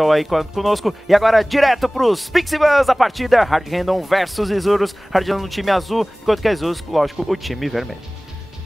Estou aí conosco. E agora direto pros Pixibans a partida. Hard Random versus Isurus. Hard Random no time azul, enquanto que a Isurus, lógico, o time vermelho.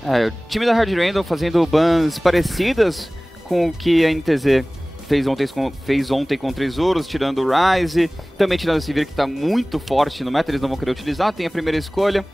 É, o time da Hard Random fazendo bans parecidas com o que a NTZ fez ontem, fez ontem contra Isurus, tirando o Ryze, também tirando o Sivir que está muito forte no meta, eles não vão querer utilizar, tem a primeira escolha.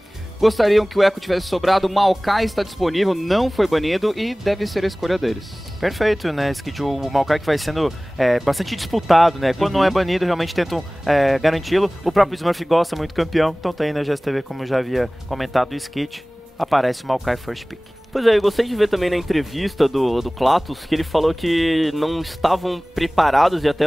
Gostariam que o Echo tivesse sobrado, o Maokai está disponível, não foi banido e deve ser a escolha deles. Perfeito, né, Skid? O Maokai que vai sendo é, bastante disputado, né? Quando uhum. não é banido, realmente tentam é, garanti-lo. O próprio Smurf gosta muito campeão, então tem na GSTV, como já havia comentado, o Skid. Aparece o Maokai First Pick. Pois é, eu gostei de ver também na entrevista do, do Klatus que ele falou que não estavam preparados e até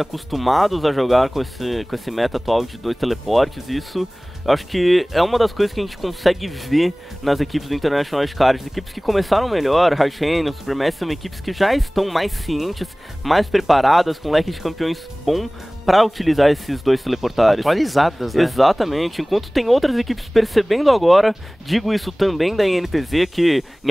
acostumados a jogar com esse, com esse meta atual de dois teleportes. Isso eu acho que é uma das coisas que a gente consegue ver nas equipes do International. As equipes que começaram melhor, Hard Chain, Supermassive, são equipes que já estão mais cientes, mais preparadas, com leque de campeões bom para utilizar esses dois teleportares. Atualizadas, né? Exatamente. Enquanto tem outras equipes percebendo agora, digo isso também da INTZ, que em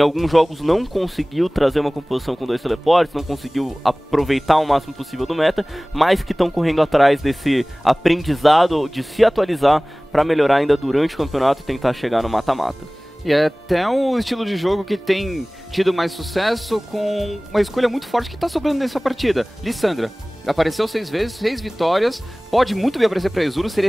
alguns jogos não conseguiu trazer uma composição com dois teleportes, não conseguiu aproveitar o máximo possível do meta, mas que estão correndo atrás desse aprendizado de se atualizar para melhorar ainda durante o campeonato e tentar chegar no mata-mata. E é até um estilo de jogo que tem tido mais sucesso com uma escolha muito forte que está sobrando nessa partida. Lissandra. Apareceu seis vezes, seis vitórias. Pode muito bem aparecer para Exuro, seria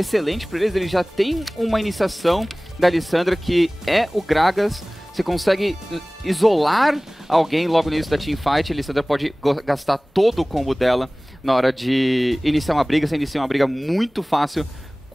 excelente para eles. Ele já tem uma iniciação da Lissandra que é o Gragas. Você consegue isolar alguém logo no início da teamfight. A Lissandra pode gastar todo o combo dela na hora de iniciar uma briga. Você inicia uma briga muito fácil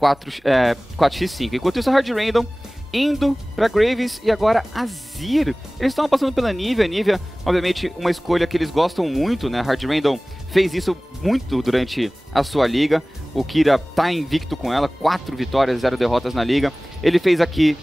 4, é, 4x5. Enquanto isso, a Hard Random indo para Graves e agora Azir. Eles estavam passando pela Nivea. Nivea, obviamente, uma escolha que eles gostam muito, né? Hard Random fez isso muito durante a sua liga. O Kira tá invicto com ela, quatro vitórias, zero derrotas na liga. Ele fez aqui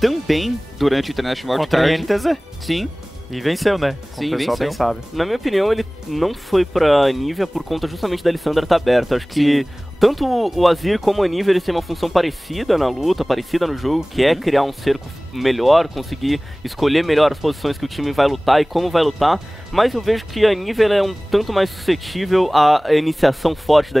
também durante o International World Contra NTZ? Sim. E venceu, né? Como Sim, o pessoal venceu. bem sabe. Na minha opinião, ele não foi pra Nivea por conta justamente da Alessandra estar tá aberta. Acho que Sim tanto o Azir como a Nivea eles têm uma função parecida na luta, parecida no jogo, que é uhum. é criar um cerco melhor, conseguir escolher melhor as posições que o time vai lutar e como vai lutar. Mas eu vejo que a Nivea é um tanto mais suscetível à iniciação forte da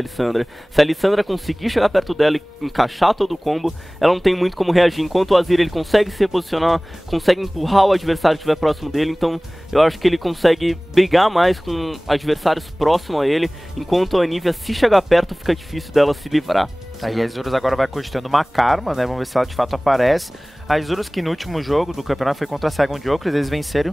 Lissandra. Se a Lissandra conseguir chegar perto dela e encaixar todo o combo, ela não tem muito como reagir. Enquanto o Azir ele consegue se reposicionar, consegue empurrar o adversário que estiver próximo dele, então eu acho que ele consegue brigar mais com adversários próximos a ele, enquanto a Nivea se chegar perto fica difícil difícil dela se livrar. Aí a Isurus agora vai cogitando uma karma, né? Vamos ver se ela de fato aparece. A Isurus que no último jogo do campeonato foi contra a Second Jokers, eles venceram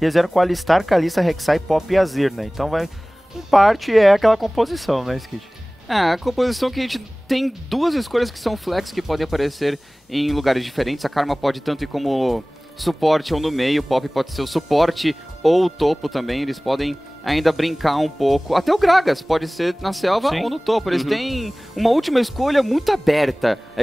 e eles eram com Alistar, Kalista, Rek'Sai, Pop e Azir, né? Então vai, em parte é aquela composição, né, Skid? É, a composição que a gente tem duas escolhas que são flex que podem aparecer em lugares diferentes. A Karma pode tanto ir como suporte ou no meio, o Pop pode ser o suporte ou o topo também, eles podem ainda brincar um pouco. Até o Gragas pode ser na selva Sim. ou no topo. Eles uhum. têm uma última escolha muito aberta, a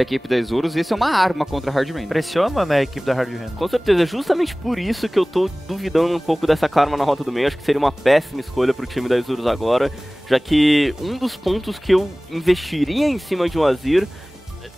equipe da Isurus, e isso é uma arma contra a Hard Rain. Pressiona, né, a equipe da Hard Rain. Com certeza, é justamente por isso que eu tô duvidando um pouco dessa karma na rota do meio. Acho que seria uma péssima escolha pro time da Isurus agora, já que um dos pontos que eu investiria em cima de um Azir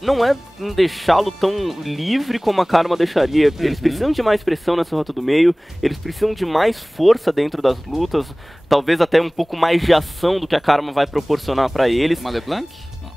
não é deixá-lo tão livre como a Karma deixaria. Eles uhum. precisam de mais pressão nessa rota do meio, eles precisam de mais força dentro das lutas, talvez até um pouco mais de ação do que a Karma vai proporcionar para eles. Uma LeBlanc?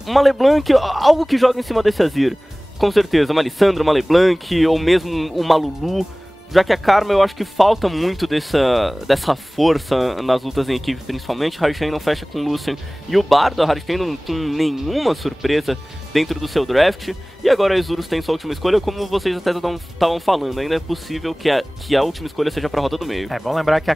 Uma LeBlanc, algo que joga em cima desse Azir. Com certeza, uma Alessandra, uma LeBlanc, ou mesmo uma Lulu já que a Karma eu acho que falta muito dessa, dessa força nas lutas em equipe, principalmente. Hurricane não fecha com Lucian e o Bardo, a Hurricane não com nenhuma surpresa dentro do seu draft. E agora a Isurus tem sua última escolha, como vocês até estavam falando. Ainda é possível que a, que a última escolha seja para a rota do meio. É bom lembrar que a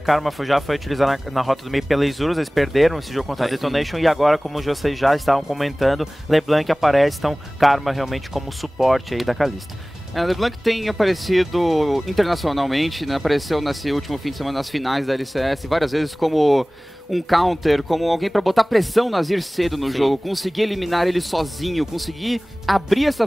Karma foi, já foi utilizada na, na, rota do meio pela Isurus, eles perderam esse jogo contra a Detonation. Sim. E agora, como vocês já estavam comentando, LeBlanc aparece, então Karma realmente como suporte aí da Kalista. A LeBlanc tem aparecido internacionalmente, né? apareceu nesse último fim de semana nas finais da LCS várias vezes como um counter, como alguém para botar pressão Nazir cedo no Sim. jogo, conseguir eliminar ele sozinho, conseguir abrir essa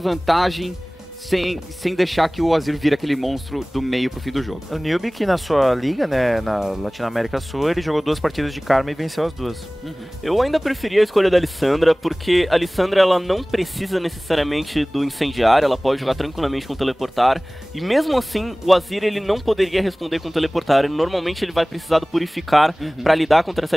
vantagem sem, sem deixar que o Azir vire aquele monstro do meio pro fim do jogo. O Newbie, que na sua liga, né, na Latinoamérica Sul, ele jogou duas partidas de Karma e venceu as duas. Uhum. Eu ainda preferia a escolha da Alissandra, porque a Alissandra ela não precisa necessariamente do incendiário, ela pode jogar tranquilamente com teleportar, e mesmo assim, o Azir ele não poderia responder com teleportar, normalmente ele vai precisar do purificar uhum. para lidar contra essa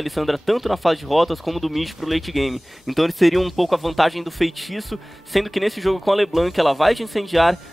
Alissandra tanto na fase de rotas como do mid pro late game. Então ele seria um pouco a vantagem do feitiço, sendo que nesse jogo com a LeBlanc ela vai de incendiário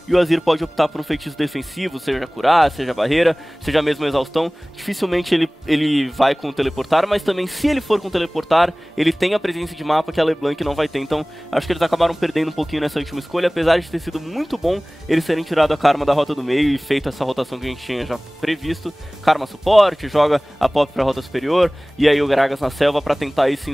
e o Azir pode optar por um feitiço defensivo, seja curar, seja barreira, seja mesmo exaustão. Dificilmente ele, ele vai com teleportar, mas também se ele for com teleportar, ele tem a presença de mapa que a LeBlanc não vai ter. Então acho que eles acabaram perdendo um pouquinho nessa última escolha, apesar de ter sido muito bom eles terem tirado a Karma da rota do meio e feito essa rotação que a gente tinha já previsto. Karma suporte, joga a Pop pra rota superior e aí o Gragas na selva para tentar aí sim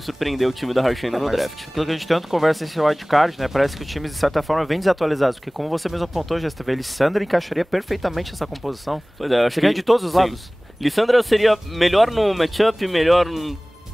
surpreender o time da Harshena é, no draft. Aquilo que a gente tanto conversa nesse wildcard, né? Parece que o time de certa forma vem desatualizado, porque como você mesmo apontou, Gestave, Lissandra encaixaria perfeitamente nessa composição. Pois é, acho que... de todos os sim. lados. Lissandra seria melhor no matchup, melhor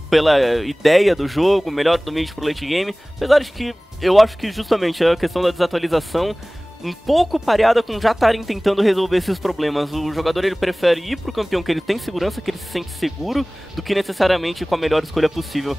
pela ideia do jogo, melhor do mid pro late game, apesar de que eu acho que justamente a questão da desatualização um pouco pareada com já estarem tentando resolver esses problemas. O jogador ele prefere ir pro campeão que ele tem segurança, que ele se sente seguro, do que necessariamente com a melhor escolha possível.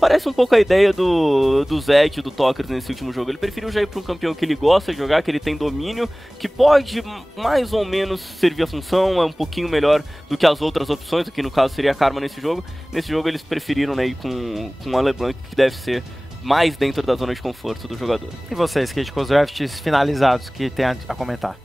Parece um pouco a ideia do, do Zed, do Tokers nesse último jogo. Ele preferiu já ir para um campeão que ele gosta de jogar, que ele tem domínio, que pode mais ou menos servir a função, é um pouquinho melhor do que as outras opções, que no caso seria a Karma nesse jogo. Nesse jogo eles preferiram né, ir com, com a LeBlanc, que deve ser mais dentro da zona de conforto do jogador. E vocês, Kate, com os drafts finalizados que tem a, a comentar?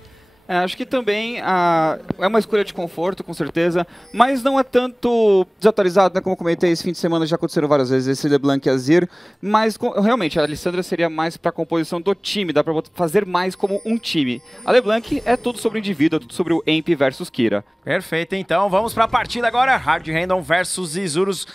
É, acho que também a, é uma escolha de conforto, com certeza, mas não é tanto desatualizado, né? Como eu comentei, esse fim de semana já aconteceram várias vezes esse LeBlanc e Azir, mas com, realmente a Alessandra seria mais para a composição do time, dá para fazer mais como um time. A LeBlanc é tudo sobre o indivíduo, é tudo sobre o Amp versus Kira. Perfeito, então vamos para a partida agora, Hard Random versus Isurus.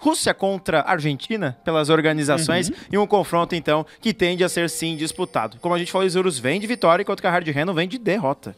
Rússia contra Argentina pelas organizações uhum. e um confronto então que tende a ser sim disputado. Como a gente falou, Isurus vem de vitória enquanto que a Hard Random vem de derrota.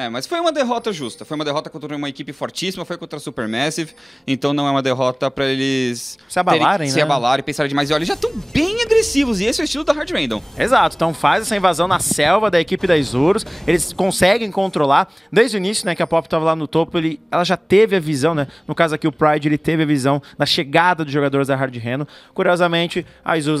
É, mas foi uma derrota justa. Foi uma derrota contra uma equipe fortíssima, foi contra a Supermassive. Então não é uma derrota para eles se abalarem, né? Se abalarem, pensarem demais. E olha, eles já estão bem agressivos. E esse é o estilo da Hard Random. Exato. Então faz essa invasão na selva da equipe da Isurus. Eles conseguem controlar. Desde o início, né, que a Pop estava lá no topo, ele, ela já teve a visão, né? No caso aqui, o Pride, ele teve a visão da chegada dos jogadores da Hard Random. Curiosamente, a Isurus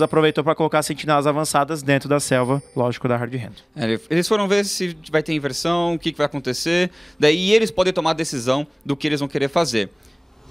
aproveitou para colocar sentinelas avançadas dentro da selva, lógico, da Hard Random. É, eles foram ver se vai ter inversão, o que, que vai acontecer. Daí eles podem tomar a decisão do que eles vão querer fazer.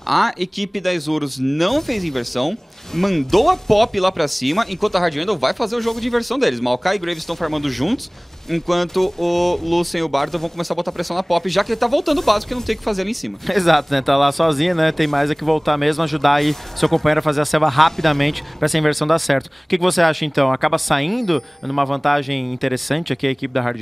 A equipe da Isurus não fez inversão, mandou a Pop lá pra cima, enquanto a Hard Handle vai fazer o jogo de inversão deles. Maokai e Graves estão farmando juntos, enquanto o Lucien e o Bardo vão começar a botar pressão na Pop, já que ele tá voltando básico e não tem o que fazer ali em cima. Exato, né? Tá lá sozinho, né? Tem mais é que voltar mesmo, ajudar aí seu companheiro a fazer a selva rapidamente pra essa inversão dar certo. O que, que você acha então? Acaba saindo numa vantagem interessante aqui a equipe da Hard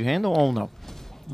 Handle ou não?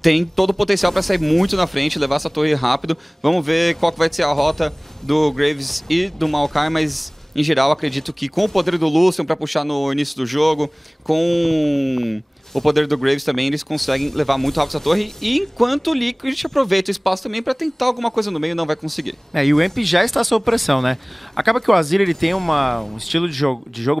Tem todo o potencial para sair muito na frente, levar essa torre rápido. Vamos ver qual que vai ser a rota do Graves e do Maokai, mas em geral acredito que com o poder do Lucian para puxar no início do jogo, com o poder do Graves também, eles conseguem levar muito rápido essa torre. E enquanto o Liquid aproveita o espaço também para tentar alguma coisa no meio, não vai conseguir. É, e o Emp já está sob pressão, né? Acaba que o Azir ele tem uma, um estilo de jogo, de jogo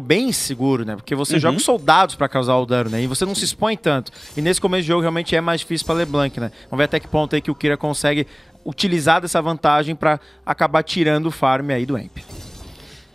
bem seguro, né? Porque você uhum. joga soldados para causar o dano, né? E você não se expõe tanto. E nesse começo de jogo realmente é mais difícil para LeBlanc, né? Vamos ver até que ponto aí que o Kira consegue utilizar dessa vantagem para acabar tirando o farm aí do Emp.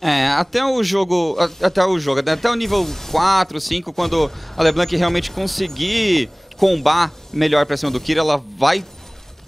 É, até o jogo, até o jogo, até o nível 4, 5, quando a LeBlanc realmente conseguir combar melhor pra cima do Kira, ela vai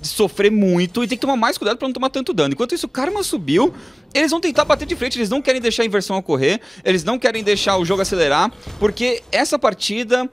sofrer muito e tem que tomar mais cuidado para não tomar tanto dano. Enquanto isso, o Karma subiu, eles vão tentar bater de frente, eles não querem deixar a inversão ocorrer, eles não querem deixar o jogo acelerar, porque essa partida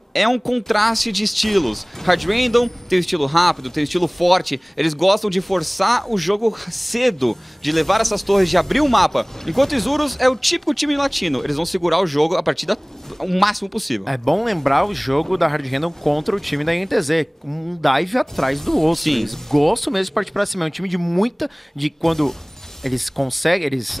é um contraste de estilos. Hard Random tem um estilo rápido, tem um estilo forte. Eles gostam de forçar o jogo cedo, de levar essas torres, de abrir o mapa. Enquanto Isurus é o típico time latino. Eles vão segurar o jogo a partir da o máximo possível. É bom lembrar o jogo da Hard Random contra o time da INTZ, um dive atrás do outro. Sim. Eles gostam mesmo de partir pra cima. É um time de muita. de quando eles conseguem, eles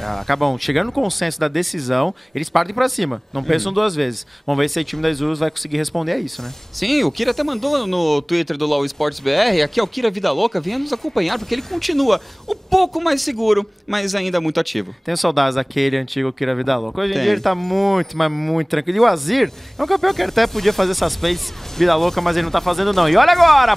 ah, acabam chegando no consenso da decisão, eles partem pra cima, não pensam duas vezes. Vamos ver se o time da Isurus vai conseguir responder a isso, né? Sim, o Kira até mandou no Twitter do LoL Sports BR, aqui é o Kira Vida Louca, venha nos acompanhar, porque ele continua um pouco mais seguro, mas ainda muito ativo. Tenho saudades daquele antigo Kira Vida Louca. Hoje em Tem. dia ele tá muito, mas muito tranquilo. E o Azir é um campeão que até podia fazer essas plays Vida Louca, mas ele não tá fazendo não. E olha agora,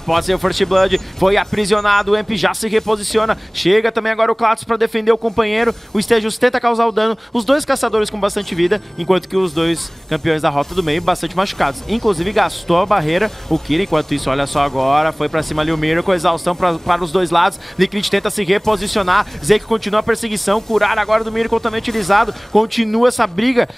pode ser o First Blood, foi aprisionado, o Emp já se reposiciona. Chega também agora o Klatus pra defender o companheiro. O Stejus tenta causar o dano. Os dois caçadores com bastante vida, enquanto que os dois campeões da rota do meio bastante machucados. Inclusive gastou a barreira. O Kira, enquanto isso, olha só agora, foi pra cima ali o Miracle, exaustão pra, para os dois lados. Liquid tenta se reposicionar. Zeke continua a perseguição. Curar agora do Miracle também utilizado. Continua essa briga.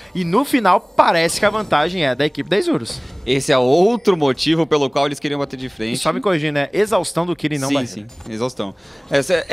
E no final, parece que a vantagem é da equipe da Isurus. Esse é outro motivo pelo qual eles queriam bater de E frente. só me corrigindo, né? Exaustão do Kira e não sim, barreira. sim, exaustão. Esse é,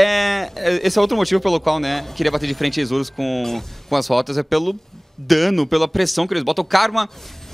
é- esse é outro motivo pelo qual, né, queria bater de frente a Isurus com, com as rotas, é pelo dano, pela pressão que eles botam. O Karma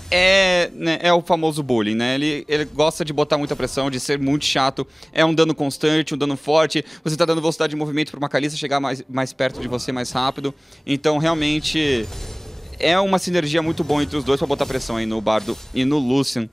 é, né, é o famoso bullying, né? Ele, ele gosta de botar muita pressão, de ser muito chato. É um dano constante, um dano forte. Você tá dando velocidade de movimento para uma Kalista chegar mais, mais perto de você mais rápido. Então, realmente, é uma sinergia muito boa entre os dois para botar pressão aí no Bardo e no Lucian.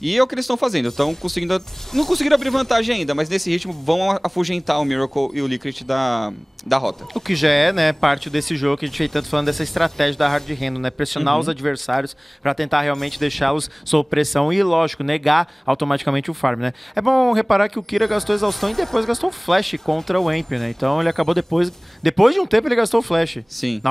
E é o que eles estão fazendo. Estão conseguindo. Não conseguiram abrir vantagem ainda, mas nesse ritmo vão afugentar o Miracle e o Liquid da, da rota. O que já é, né, parte desse jogo que a gente vem tanto falando dessa estratégia da hard rendo, né? Pressionar os adversários pra tentar realmente deixá-los sob pressão e, lógico, negar automaticamente o farm, né? É bom reparar que o Kira gastou exaustão e depois gastou flash contra o Amp, né? Então ele acabou depois. Depois de um tempo ele gastou flash. Sim. Na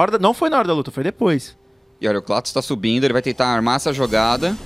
hora da- não foi na hora da luta, foi depois. E olha, o Klatus está subindo, ele vai tentar armar essa jogada.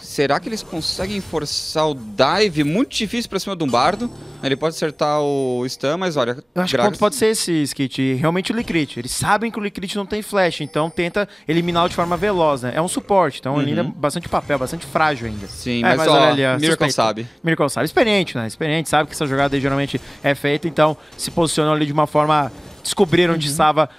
Será que eles conseguem forçar o dive? Muito difícil pra cima de um bardo. Ele pode acertar o stun, mas olha. Eu acho que o Gragas- ponto pode ser esse, Skit. Realmente o Licrit. Eles sabem que o Licrit não tem flash, então tenta eliminá-lo de forma veloz, né? É um suporte, então ele ainda é bastante papel, bastante frágil ainda. Sim, É, mas, ó, olha ali, ó, Miracle suspeito. sabe. Miracle sabe. Experiente, né? Experiente, sabe que essa jogada aí geralmente é feita, então se posicionou ali de uma forma. Descobriram onde estava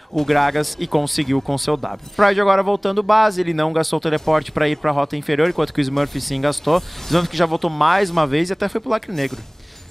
o Gragas e conseguiu com seu W. Pride agora voltando base, ele não gastou o teleporte para ir para a rota inferior, enquanto que o Smurf sim gastou. Smurf que já voltou mais uma vez e até foi pro Lacre Negro.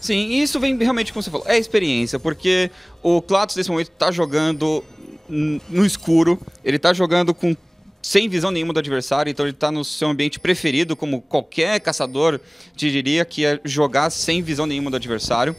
Sim, e isso vem realmente, como você falou, é experiência, porque o Klatus nesse momento tá jogando no escuro, ele tá jogando com sem visão nenhuma do adversário, então ele tá no seu ambiente preferido, como qualquer caçador te diria, que é jogar sem visão nenhuma do adversário.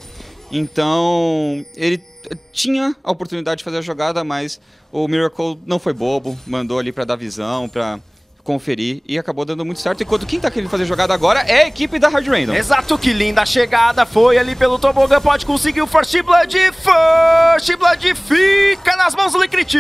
Então, ele t- tinha a oportunidade de fazer a jogada, mas o Miracle não foi bobo, mandou ali pra dar visão, pra conferir e acabou dando muito certo. Enquanto quem tá querendo fazer jogada agora é a equipe da Hard Random. Exato, que linda chegada. Foi ali pelo Tobogã, pode conseguir o First Blood. First Blood fica nas mãos do Licrit.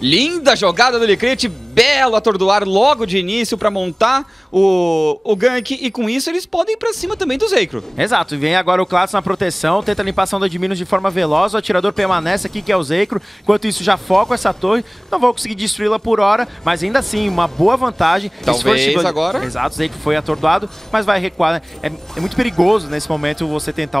Linda jogada do Licrit, belo atordoar logo de início pra montar o, o gank e com isso eles podem ir pra cima também do Zeikro. Exato, e vem agora o Klaus na proteção, tenta limpar a ação da Admiros de forma veloz, o atirador permanece aqui, que é o Zeikro, enquanto isso já foca essa torre, não vou conseguir destruí-la por hora, mas ainda assim, uma boa vantagem. Esse Talvez Blood- agora. Exato, Zeikro foi atordoado, mas vai recuar, né? é, é muito perigoso nesse momento você tentar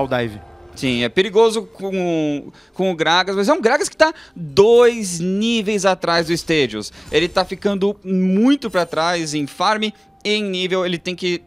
o dive. Sim, é perigoso com, com o Gragas, mas é um Gragas que tá dois níveis atrás do Stadios. Ele tá ficando muito pra trás em farm e em nível, ele tem que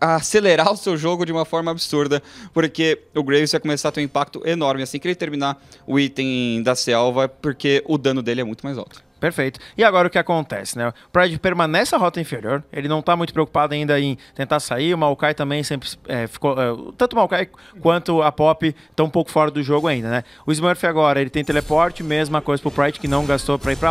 acelerar o seu jogo de uma forma absurda, porque o Graves vai começar a ter um impacto enorme assim que ele terminar o item da selva, porque o dano dele é muito mais alto. Perfeito. E agora o que acontece, né? O Pride permanece a rota inferior, ele não tá muito preocupado ainda em tentar sair, o Maokai também sempre é, ficou... é, tanto o Maokai quanto a Pop estão um pouco fora do jogo ainda, né? O Smurf agora, ele tem teleporte, mesma coisa pro Pride que não gastou pra ir pra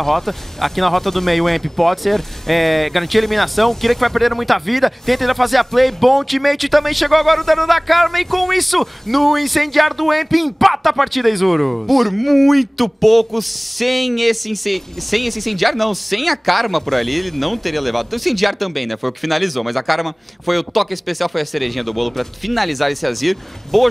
rota. Aqui na rota do meio, o Amp pode ser é, garantir a eliminação, Kira que vai perdendo muita vida, tenta ainda fazer a play, bom teammate, também chegou agora o dano da Karma e com isso, no incendiar do Amp, empata a partida, Isurus. Por muito pouco, sem esse, ince- sem esse incendiar, não, sem a Karma por ali, ele não teria levado. Então, incendiar também, né? Foi o que finalizou, mas a Karma foi o toque especial, foi a cerejinha do bolo pra finalizar esse Azir. Boa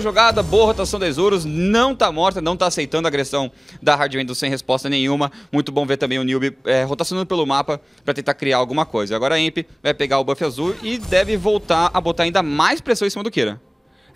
jogada, boa rotação da Isurus, não tá morta, não tá aceitando a agressão da Hard Window sem resposta nenhuma. Muito bom ver também o Newbie é, rotacionando pelo mapa pra tentar criar alguma coisa. Agora a Imp vai pegar o buff azul e deve voltar a botar ainda mais pressão em cima do Kira.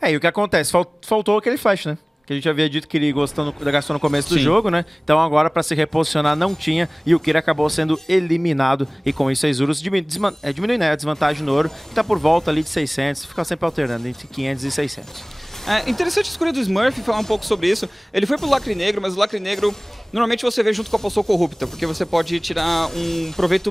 É, e o que acontece? Fal- faltou aquele flash, né? Que a gente havia dito que ele gostando, gastou no começo do Sim. jogo, né? Então agora, pra se reposicionar, não tinha. E o Kira acabou sendo eliminado. E com isso, a Isurus diminu desman- é, diminui né, a desvantagem no ouro, que tá por volta ali de 600. Fica sempre alternando entre 500 e 600. É interessante a escolha do Smurf falar um pouco sobre isso. Ele foi pro Lacre Negro, mas o Lacre Negro normalmente você vê junto com a poção corrupta, porque você pode tirar um proveito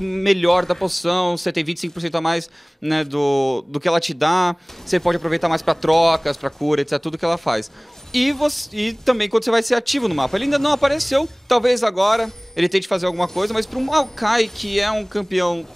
melhor da poção, você tem 25% a mais né, do, do que ela te dá, você pode aproveitar mais para trocas, para cura, etc, tudo que ela faz. E, você, e também quando você vai ser ativo no mapa. Ele ainda não apareceu, talvez agora ele tente fazer alguma coisa, mas para um Maokai, que é um campeão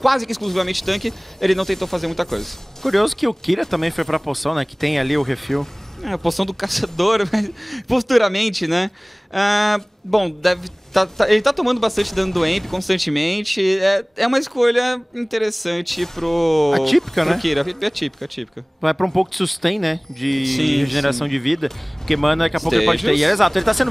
quase que exclusivamente tanque, ele não tentou fazer muita coisa. Curioso que o Kira também foi pra poção, né? Que tem ali o refil. É, a poção do caçador, mas futuramente, né? Ah, bom, deve tá, tá, ele tá tomando bastante dano do Amp constantemente. É, é uma escolha interessante pro. Atípica, pro né? Kira. É atípica, atípica. Vai pra um pouco de sustain, né? De Sim, regeneração sim. de vida. Porque, mano, daqui a pouco ele pode ter. E é exato, ele tá sendo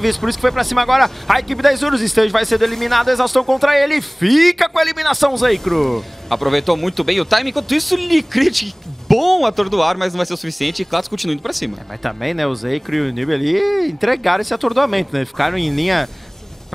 visto. Por isso que foi pra cima agora. A equipe da Isurus Stage vai ser eliminada. Exaustão contra ele. Fica com a eliminação, Zeikro. Aproveitou muito bem o time. Enquanto isso, Licrit, bom atordoar, mas não vai ser o suficiente. E Klaus continua indo pra cima. Mas também, né? O Zeikro e o Nib ali entregaram esse atordoamento, né? Ficaram em linha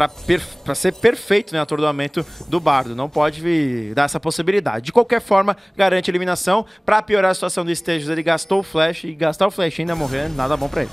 pra, per- ser perfeito, né? O atordoamento do Bardo. Não pode dar essa possibilidade. De qualquer forma, garante a eliminação. Pra piorar a situação do Stages, ele gastou o flash. E gastar o flash ainda morrer, nada bom pra ele.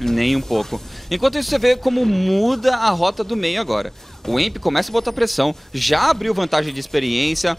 Nem um pouco. Enquanto isso, você vê como muda a rota do meio agora. O Imp começa a botar pressão, já abriu vantagem de experiência.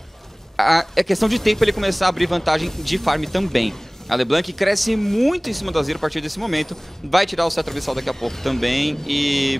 A- é questão de tempo ele começar a abrir vantagem de farm também. A LeBlanc cresce muito em cima do Azir a partir desse momento. Vai tirar o Cetro Abissal daqui a pouco também e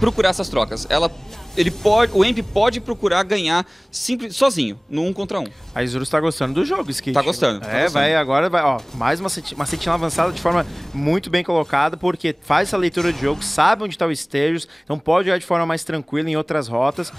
procurar essas trocas. Ela, ele pode, o Imp pode procurar ganhar simples, sozinho, no um contra um. A Isurus tá gostando do jogo, Skit. Tá gostando, tá É, gostando. vai agora, vai, ó, mais uma, senti- uma sentinela avançada de forma muito bem colocada, porque faz essa leitura de jogo, sabe onde tá o Stagers, então pode jogar de forma mais tranquila em outras rotas.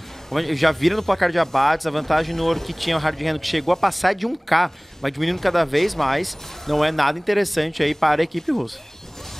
Já vira no placar de abates, a vantagem no ouro que tinha o Hard Reno, que chegou a passar de 1k, vai diminuindo cada vez mais, não é nada interessante aí para a equipe russa.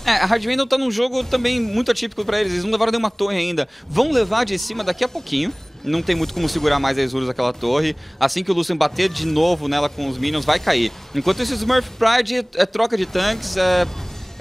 É, a Hard tá num jogo também muito atípico pra eles. Eles não levaram nenhuma torre ainda. Vão levar de cima daqui a pouquinho. Não tem muito como segurar mais a Isurus daquela torre. Assim que o Lucian bater de novo nela com os minions, vai cair. Enquanto isso, Smurf Pride é troca de tanques, é,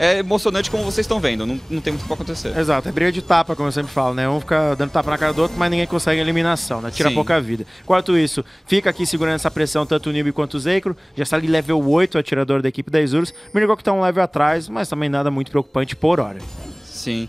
é emocionante como vocês estão vendo. Não, não tem muito o que acontecer. Exato, é briga de tapa, como eu sempre falo, né? Um fica dando tapa na cara do outro, mas ninguém consegue eliminação, né? Tira Sim. pouca vida. Enquanto isso, fica aqui segurando essa pressão tanto o Nib quanto o Zeikro. Já está ali level 8, o atirador da equipe da Isurus. Que tá um level atrás, mas também nada muito preocupante por hora. Sim.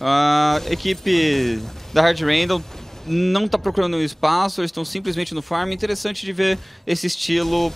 A equipe da Hard Randall não tá procurando um espaço, eles estão simplesmente no farm. Interessante de ver esse estilo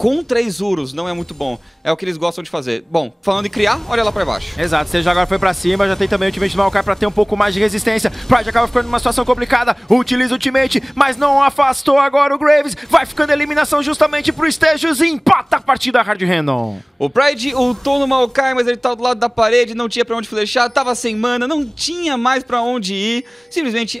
contra Isurus, não é muito bom. É o que eles gostam de fazer. Bom, falando em criar, olha lá pra baixo. Exato, você já agora foi pra cima, já tem também o ultimate do Maokai pra ter um pouco mais de resistência. Pride acaba ficando numa situação complicada, utiliza o ultimate, mas não afastou agora o Graves. Vai ficando a eliminação justamente pro Stejos e empata a partida Hard Random. O Pride ultou no Maokai, mas ele tá do lado da parede, não tinha pra onde flechar, tava sem mana, não tinha mais pra onde ir. Simplesmente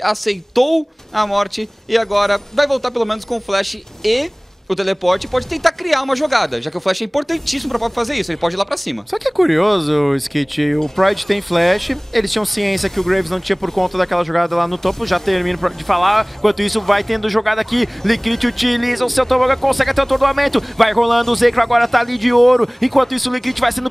aceitou a morte e agora vai voltar pelo menos com o flash e o teleporte. Pode tentar criar uma jogada, já que o flash é importantíssimo pra fazer isso, ele pode ir lá pra cima. Só que é curioso, Skit, o Pride tem flash, eles tinham ciência que o Graves não tinha por conta daquela jogada lá no topo, já termino de falar, enquanto isso vai tendo jogada aqui, Liquid utiliza o seu tobogã, consegue até o atordoamento, vai rolando, o Zekro agora tá ali de ouro, enquanto isso o Liquid vai sendo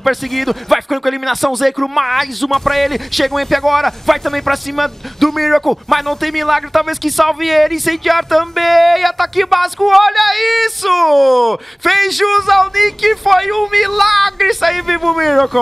perseguido, vai ficando com a eliminação, Zekro, mais uma pra ele, chega o MP agora, vai também pra cima do Miracle, mas não tem milagre, talvez que salve ele, incendiar também, ataque básico, olha isso! Fez jus ao Nick, foi um milagre sair vivo o Miracle!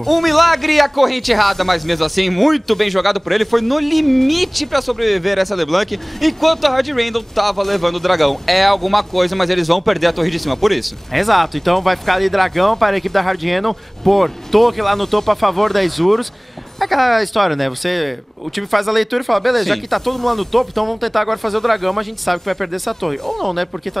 Um milagre e a corrente errada, mas mesmo assim, muito bem jogado por ele. Foi no limite pra sobreviver essa LeBlanc, enquanto a Hard Randall tava levando o dragão. É alguma coisa, mas eles vão perder a torre de cima por isso. Exato, então vai ficar ali dragão para a equipe da Hard Random por toque lá no topo a favor da Isurus. É aquela história, né? Você, o time faz a leitura e fala, beleza, já Sim. que tá todo mundo lá no topo, então vamos tentar agora fazer o dragão, mas a gente sabe que vai perder essa torre. Ou não, né? Porque tá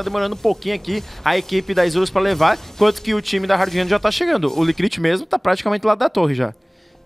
demorando um pouquinho aqui a equipe da Isurus para levar, enquanto que o time da Hard Random já tá chegando. O Licrit mesmo tá praticamente lá da torre já.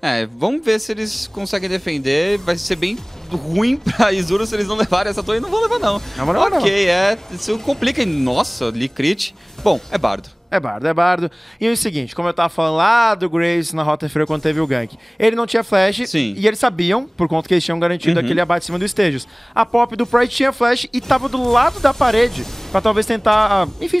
É, vamos ver se eles conseguem defender. Vai ser bem ruim pra Izuru se eles não levarem essa torre. Não vão levar, não. Não não. ok, é. Isso complica. Nossa, Licrit. Bom, é bardo. É bardo, é bardo. E o seguinte, como eu tava falando lá do Graves na rota inferior quando teve o gank, ele não tinha flash Sim. e eles sabiam, por conta que eles tinham garantido Uhum. aquele abate em cima do Stejos. A pop do Pride tinha flash e tava do lado da parede pra talvez tentar, enfim,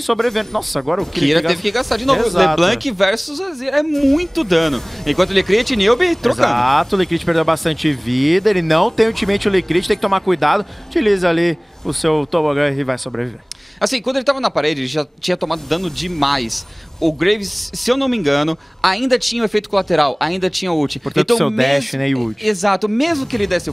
sobreviver. Nossa, agora o Kira, Kira teve que gastar de novo. Exato. LeBlanc versus Azir é muito dano. Enquanto Licrit e Nilby trocando. Exato, o Licrit perdeu bastante vida, ele não tem ultimate o Licrit, tem que tomar cuidado. Utiliza ali o seu tobogã e vai sobreviver. Assim, quando ele tava na parede, ele já tinha tomado dano demais. O Graves, se eu não me engano, ainda tinha o efeito colateral, ainda tinha o ult. Portanto, seu dash, né, e o ult. Exato. Mesmo que ele desse o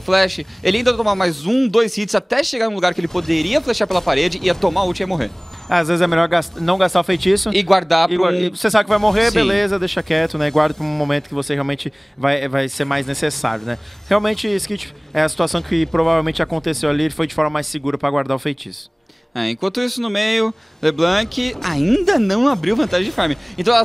flash, ele ainda tomar mais um, dois hits até chegar num lugar que ele poderia flashar pela parede, ia tomar o ult e ia morrer. Às vezes é melhor não gastar o feitiço. E guardar e, pro... e Você sabe que vai morrer, Sim. beleza, deixa quieto, né? Guarda pra um momento que você realmente vai, vai ser mais necessário, né? Realmente, Skit é a situação que provavelmente aconteceu ali, ele foi de forma mais segura pra guardar o feitiço. É, enquanto isso, no meio, LeBlanc ainda não abriu vantagem de farm. Então ela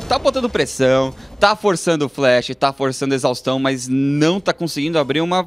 tá botando pressão, tá forçando o flash, tá forçando exaustão, mas não tá conseguindo abrir uma,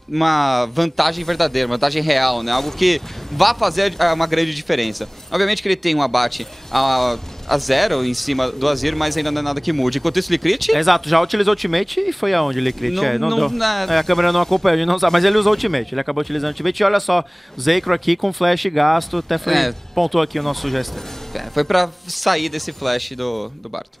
uma vantagem verdadeira, uma vantagem real, né? Algo que vá fazer uma grande diferença. Obviamente que ele tem um abate a, a zero em cima do Azir, mas ainda não é nada que mude. Enquanto isso, Licrit... Exato, já utilizou Ultimate e foi aonde Licrit? Não- é, não, não- na- É, a câmera não acompanha, não sabe, mas ele usou Ultimate, ele acabou utilizando Ultimate e olha só, Zekro aqui com flash gasto, até foi, É. pontuou aqui o nosso sugestão. É, foi pra sair desse flash do, do Barto.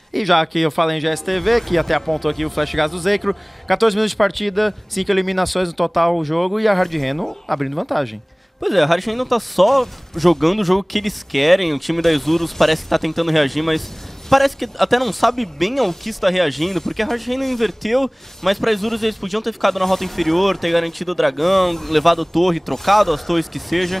E já que eu falei em GSTV, que até apontou aqui o flash gas do Zekro, 14 minutos de partida, 5 eliminações no total o jogo e a Hard Reno abrindo vantagem. Pois é, a Hard não tá só jogando o jogo que eles querem, o time da Isurus parece que tá tentando reagir, mas parece que até não sabe bem ao que está reagindo, porque a Hard não inverteu, mas pra Isurus eles podiam ter ficado na rota inferior, ter garantido o dragão, levado torre, trocado as torres que seja,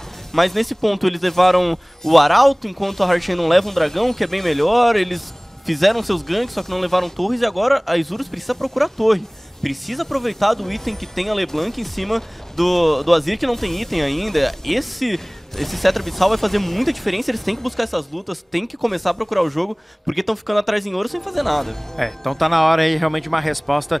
mas nesse ponto eles levaram o Arauto, enquanto a Hard não leva um dragão, que é bem melhor, eles fizeram seus ganks, só que não levaram torres, e agora a Isurus precisa procurar torre. Precisa aproveitar do item que tem a LeBlanc em cima do, do Azir, que não tem item ainda. Esse esse Cetra Abissal vai fazer muita diferença, eles têm que buscar essas lutas, têm que começar a procurar o jogo, porque estão ficando atrás em ouro sem fazer nada. É, então tá na hora aí realmente uma resposta,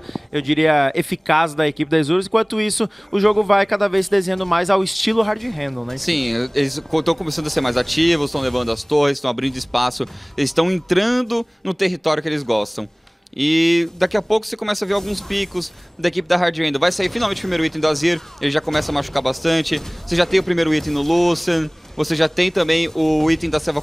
eu diria, eficaz da equipe da Isurus. Enquanto isso, o jogo vai cada vez se desenhando mais ao estilo Hard Handle, né? Sim, eles estão começando a ser mais ativos, estão levando as torres, estão abrindo espaço, eles estão entrando no território que eles gostam. E daqui a pouco você começa a ver alguns picos da equipe da Hard Randall. Vai sair finalmente o primeiro item do Azir, ele já começa a machucar bastante. Você já tem o primeiro item no Lucian, você já tem também o item da selva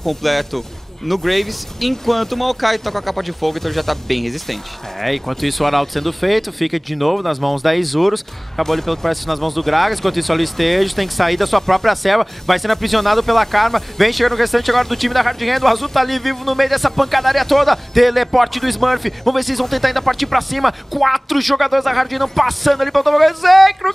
completo no Graves, enquanto o Maokai tá com a capa de fogo, então ele já tá bem resistente. É, enquanto isso o Arauto sendo feito, fica de novo nas mãos da Isurus. Acabou ali pelo que parece nas mãos do Gragas. Enquanto isso, o Estejo, tem que sair da sua própria selva. Vai sendo aprisionado pela Karma. Vem chegando o restante agora do time da Hard Hand. O Azul tá ali vivo no meio dessa pancadaria toda. Teleporte do Smurf. Vamos ver se eles vão tentar ainda partir pra cima. Quatro jogadores da Hard Hand passando ali pelo tobogã. Zekro, o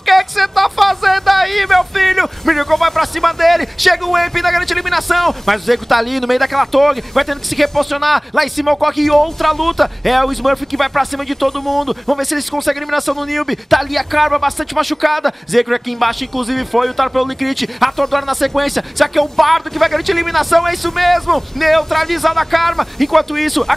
que é que você tá fazendo aí, meu filho? Miracle vai pra cima dele. Chega o Amp na grande eliminação. Mas o Zekro tá ali no meio daquela torre. Vai tendo que se reposicionar. Lá em cima o Coque e outra luta. É o Smurf que vai pra cima de todo mundo. Vamos ver se eles conseguem eliminação no Nilb. Tá ali a Karma bastante machucada. Zekro aqui embaixo, inclusive, foi o pelo Licrit. Atordora na sequência. Será que é o Bardo que vai garantir a eliminação? É isso mesmo. Neutralizada a Karma. Enquanto isso, a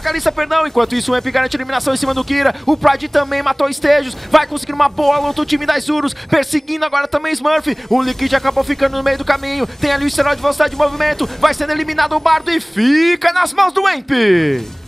Kalista, perdão. Enquanto isso, o Amp garante a eliminação em cima do Kira. O Pride também matou Estejos. Vai conseguir uma boa luta o time das Urus. Perseguindo agora também Smurf. O Liquid acabou ficando no meio do caminho. Tem ali o esteroide de velocidade de movimento. Vai sendo eliminado o Bardo e fica nas mãos do Amp.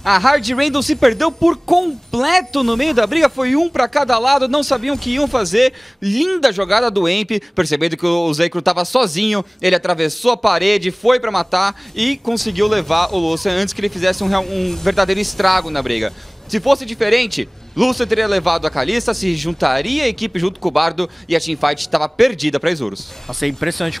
A Hard Randall se perdeu por completo no meio da briga, foi um pra cada lado, não sabiam o que iam fazer. Linda jogada do Emp, percebendo que o Zekro tava sozinho, ele atravessou a parede, foi pra matar e conseguiu levar o Lucian antes que ele fizesse um, um verdadeiro estrago na briga. Se fosse diferente, Lucian teria levado a Kalista, se juntaria a equipe junto com o Bardo e a teamfight estava perdida pra Isurus. Nossa, é impressionante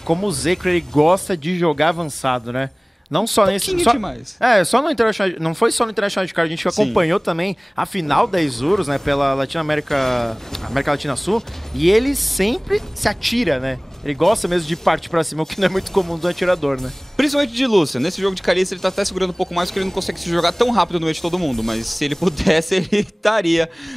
como o Zekro gosta de jogar avançado, né? Não só nesse. pouquinho Só, demais. É, só no International. Não foi só no International de Card, a gente Sim. acompanhou também a final da Isurus, né? Pela Latina América. América Latina Sul. E ele sempre se atira, né? Ele gosta mesmo de partir pra cima, o que não é muito comum do atirador, né? Principalmente de Lucian. Nesse jogo de Kalista ele tá até segurando um pouco mais porque ele não consegue se jogar tão rápido no meio de todo mundo. Mas se ele pudesse, ele estaria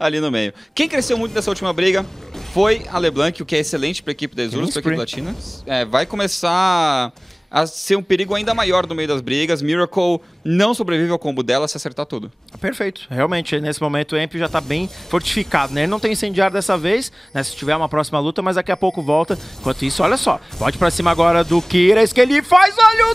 ali no meio. Quem cresceu muito nessa última briga foi a LeBlanc, o que é excelente pra equipe da Isurus, pra equipe latina. É, vai começar a ser um perigo ainda maior no meio das brigas. Miracle não sobrevive ao combo dela se acertar tudo. Perfeito. Realmente, nesse momento o Amp já tá bem fortificado, né? Ele não tem incendiário dessa vez, né? Se tiver uma próxima luta, mas daqui a pouco volta. Enquanto isso, olha só. Pode pra cima agora do Kira. Esse que ele faz, olha o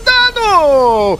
dano!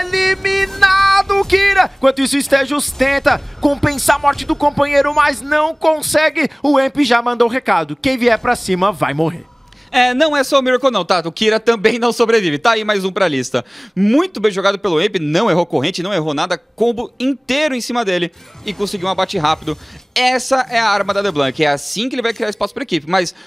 Eliminado Kira! Enquanto isso, Stejos tenta compensar a morte do companheiro, mas não consegue. O Amp já mandou o recado. Quem vier pra cima vai morrer. É, não é só o Miracle não, tá? O Kira também não sobrevive. Tá aí mais um pra lista. Muito bem jogado pelo Ape, não errou corrente, não errou nada, combo inteiro em cima dele e conseguiu um abate rápido. Essa é a arma da LeBlanc, é assim que ele vai criar espaço pra equipe, mas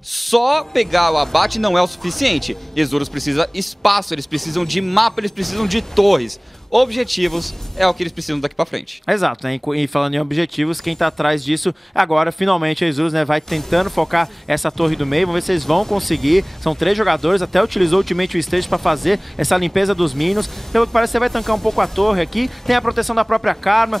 só pegar o abate não é o suficiente. Exurus precisa espaço, eles precisam de mapa, eles precisam de torres objetivos é o que eles precisam daqui para frente. Exato, né? E falando em objetivos, quem tá atrás disso agora, finalmente, a Jesus, né, vai tentando focar essa torre do meio. Vamos ver se eles vão conseguir. São três jogadores, até utilizou o Ultimate Stage para fazer essa limpeza dos minions. Pelo que parece, você vai tancar um pouco a torre aqui. Tem a proteção da própria Karma.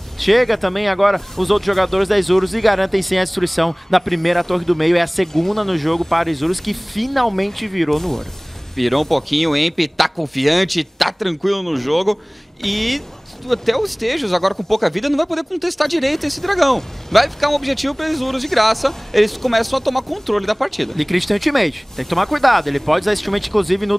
Chega também agora os outros jogadores da Isurus e garantem sim a destruição da primeira torre do meio. É a segunda no jogo para Isurus, que finalmente virou no ouro. Virou um pouquinho, o Emp tá confiante, tá tranquilo no jogo e até os Stejos, agora com pouca vida, não vai poder contestar direito esse dragão. Vai ficar um objetivo para eles Urus de graça, eles começam a tomar controle da partida. Licrit tem ultimate, tem que tomar cuidado, ele pode usar esse ultimate inclusive no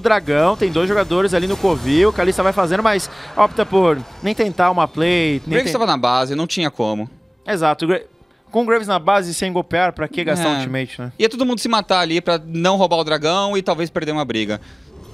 dragão, tem dois jogadores ali no Covil, o Kalista vai fazendo, mas opta por nem tentar uma play. Nem Graves estava na base, não tinha como. Exato, com Graves na base e sem golpear, pra que gastar é. um ultimate, né? Ia todo mundo se matar ali pra não roubar o dragão e talvez perder uma briga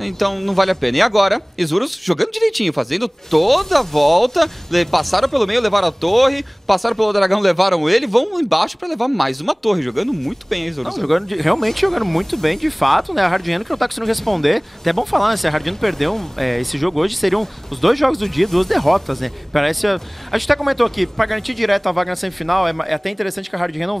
então não vale a pena. E agora, Isurus jogando direitinho, fazendo toda a volta, passaram pelo meio, levaram a torre, passaram pelo dragão, levaram ele, vão embaixo para levar mais uma torre, jogando muito bem Isurus. Não, jogando, realmente jogando muito bem, de fato, né? A Hardino que não tá conseguindo responder. Até é bom falar, né? Se a Hardino perdeu é, esse jogo hoje, seriam os dois jogos do dia, duas derrotas, né? Parece... A, a gente até comentou aqui, para garantir direto a vaga na semifinal, é, é até interessante que a Hardino não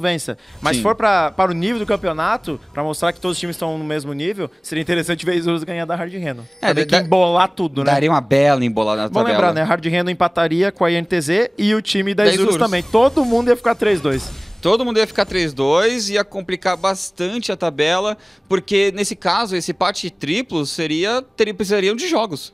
vença. Mas se for pra, para o nível do campeonato, para mostrar que todos os times estão no mesmo nível, seria interessante ver Isurus ganhar da Hard Reno. É, Saber que embolar tudo, né? Daria uma bela embolada na Vamos tabela. lembrar, né? Hard Reno empataria com a INTZ e o time da, Isurus, também. Todo mundo ia ficar 3-2. Todo mundo ia ficar 3-2, ia complicar bastante a tabela, porque nesse caso, esse parte triplo seria, teria, precisariam de jogos.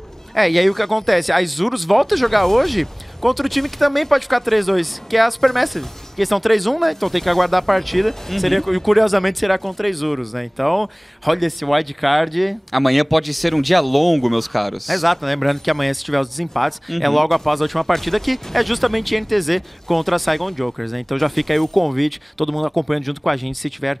É, e aí o que acontece? A Isurus volta a jogar hoje contra o time que também pode ficar 3-2, que é a Supermassive. Porque são 3-1, né? Então tem que aguardar a partida. Uhum. Seria, e curiosamente será com 3 Uros, né? Então, olha esse wildcard. Amanhã pode ser um dia longo, meus caros. Exato, lembrando que amanhã, se tiver os desempates, é uhum. é logo após a última partida, que é justamente NTZ contra a Saigon Jokers, né? Então já fica aí o convite, todo mundo acompanhando junto com a gente se tiver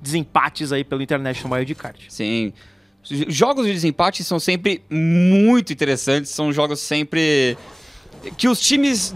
desempates aí pelo International Wildcard. Sim. Jogos de desempate são sempre muito interessantes, são jogos sempre que os times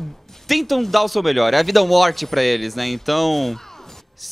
tentam dar o seu melhor. É a vida ou morte para eles, né? Então.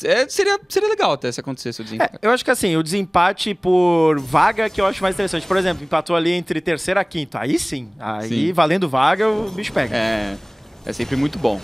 É, seria, seria legal até se acontecesse o desempate. É, eu acho que assim, o desempate por vaga que eu acho mais interessante. Por exemplo, empatou ali entre terceira e quinta. Aí sim. Aí sim. valendo vaga, o bicho pega. É. É sempre muito bom.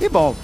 E bom,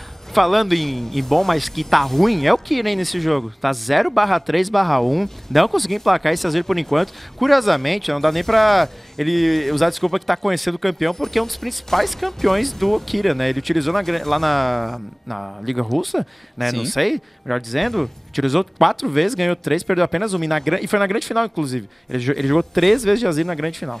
falando em, em, bom, mas que tá ruim, é o Kiren nesse jogo. Tá 0 barra 3 barra 1. Não consegui emplacar esse Azir por enquanto. Curiosamente, não dá nem pra ele usar a desculpa que tá conhecendo o campeão, porque é um dos principais campeões do Kira, né? Ele utilizou na, lá na, na Liga Russa, né? Sim. Não sei, melhor dizendo. Utilizou quatro vezes, ganhou três, perdeu apenas uma. E, na, e foi na grande final, inclusive. Ele, ele jogou três vezes de Azir na grande final.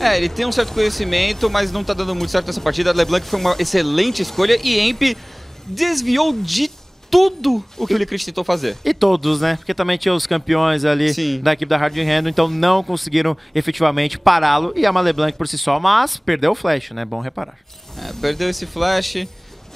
É, ele tem um certo conhecimento, mas não tá dando muito certo nessa partida. LeBlanc foi uma excelente escolha e Emp desviou de tudo o que o Licrit tentou fazer. E todos, né? Porque também tinha os campeões ali Sim. da equipe da Hard Handle, então não conseguiram efetivamente pará-lo e a Maleblanc por si só, mas perdeu o flash, né? Bom reparar. É, perdeu esse flash,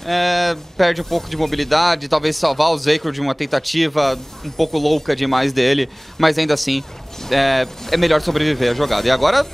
é, perde um pouco de mobilidade, talvez salvar o Zekro de uma tentativa um pouco louca demais dele, mas ainda assim é, é melhor sobreviver a jogada. E agora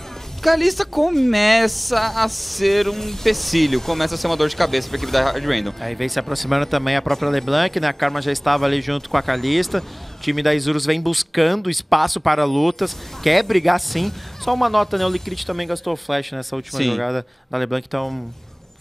Calista começa a ser um empecilho, começa a ser uma dor de cabeça para a equipe da Hard Random. Aí vem se aproximando também a própria LeBlanc, né? A Karma já estava ali junto com a Calista. O time da Isurus vem buscando espaço para lutas, quer brigar sim. Só uma nota, né? O Liquid também gastou flash nessa última sim. jogada da LeBlanc, então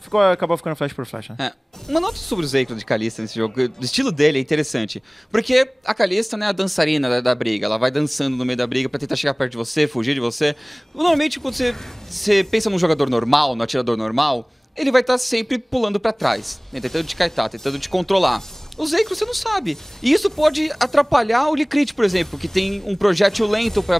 ficou, acabou ficando flash por flash. Né? É. Uma nota sobre o Zeikro de Kalista nesse jogo, o estilo dele é interessante. Porque a Kalista né, é a dançarina da, da, briga, ela vai dançando no meio da briga para tentar chegar perto de você, fugir de você. Normalmente, quando você, você pensa num jogador normal, no atirador normal, ele vai estar tá sempre pulando para trás, né, tentando te kaitar, tentando te controlar. O Zeikro você não sabe. E isso pode atrapalhar o Likrit, por exemplo, que tem um projétil lento para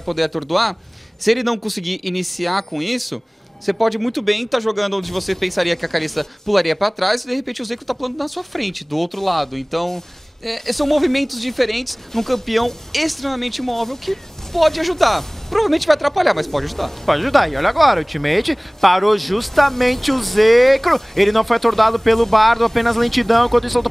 poder atordoar. Se ele não conseguir iniciar com isso, você pode muito bem estar tá jogando onde você pensaria que a Kalista pularia para trás e de repente o Zeiko está pulando na sua frente, do outro lado. Então, é, são movimentos diferentes num campeão extremamente móvel que pode ajudar. Provavelmente vai atrapalhar, mas pode ajudar. Pode ajudar. E olha agora, o ultimate parou justamente o Zekro. Ele não foi atordoado pelo Bardo, apenas lentidão. Enquanto isso, o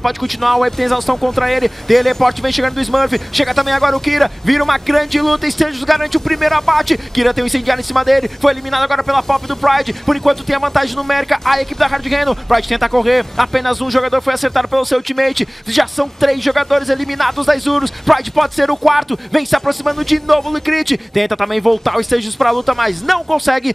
pode continuar. O Web tem exaustão contra ele. Teleporte vem chegando do Smurf. Chega também agora o Kira. Vira uma grande luta. Estejos garante o primeiro abate. Kira tem um incendiário em cima dele. Foi eliminado agora pela Pop do Pride. Por enquanto tem a vantagem numérica. A equipe da Hard Reno. Pride tenta correr. Apenas um jogador foi acertado pelo seu ultimate. Já são três jogadores eliminados das Urus. Pride pode ser o quarto. Vem se aproximando de novo o Licrit. Tenta também voltar os Stages pra luta, mas não consegue.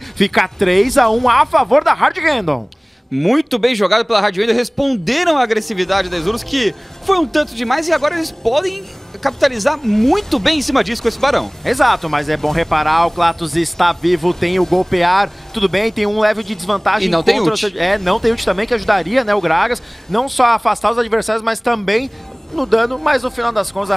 Fica 3 a 1 a favor da Hard Random. Muito bem jogado pela Hard Random. Responderam à agressividade das Urus, que foi um tanto demais e agora eles podem capitalizar muito bem em cima disso com esse Barão. Exato, mas é bom reparar, o Klatus está vivo, tem o golpear, tudo bem, tem um level de desvantagem. E não tem ult. É, não tem ult também, que ajudaria, né, o Gragas, não só a afastar os adversários, mas também no dano, mas no final das contas a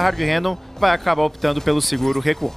Hard Random vai acabar optando pelo seguro recuo.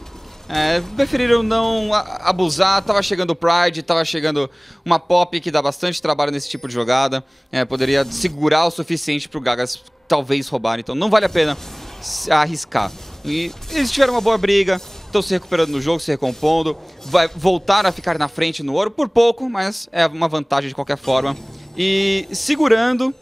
É, preferiram não abusar, tava chegando o Pride, tava chegando uma Pop que dá bastante trabalho nesse tipo de jogada, é, poderia segurar o suficiente pro Gagas talvez roubar, então não vale a pena arriscar. E eles tiveram uma boa briga, estão se recuperando no jogo, se recompondo, vai, voltaram a ficar na frente no ouro por pouco, mas é uma vantagem de qualquer forma. E segurando,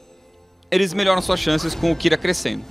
eles melhoram suas chances com o Kira crescendo.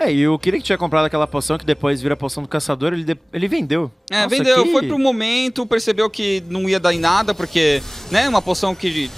É, e o que tinha comprado aquela poção que depois vira a poção do caçador, ele, de... ele vendeu. É, Nossa, vendeu, que... foi pro momento, percebeu que não ia dar em nada, porque, né, uma poção que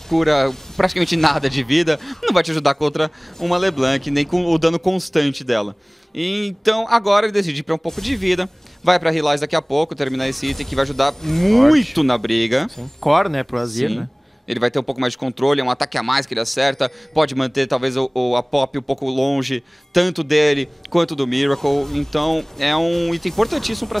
cura praticamente nada de vida, não vai te ajudar contra uma LeBlanc, nem com o dano constante dela. Então agora ele decide ir pra um pouco de vida, vai pra Realize daqui a pouco, terminar esse item que vai ajudar muito Forte. na briga. Sim. Core, né, pro Azir, Sim. né? Ele vai ter um pouco mais de controle, é um ataque a mais que ele acerta. Pode manter talvez o, o, a pop um pouco longe, tanto dele quanto do Miracle. Então é um item importantíssimo para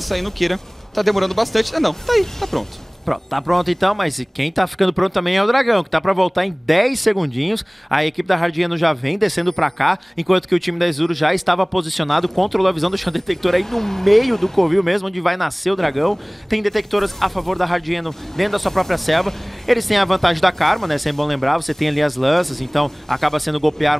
sair no Kira. Tá demorando bastante. Ah, não, tá aí, tá pronto. Pronto, tá pronto então, mas quem tá ficando pronto também é o Dragão, que tá para voltar em 10 segundinhos. A equipe da Hardiano já vem descendo para cá, enquanto que o time da Exuro já estava posicionado, controlou a visão do chão detector aí no meio do covil mesmo, onde vai nascer o Dragão. Tem detectoras a favor da Hardiano dentro da sua própria selva. Eles têm a vantagem da Karma, né? Sem bom lembrar, você tem ali as lanças, então acaba sendo golpear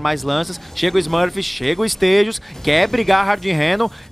mais lanças. Chega o Smurf, chega o Estejos, quer brigar a Hard.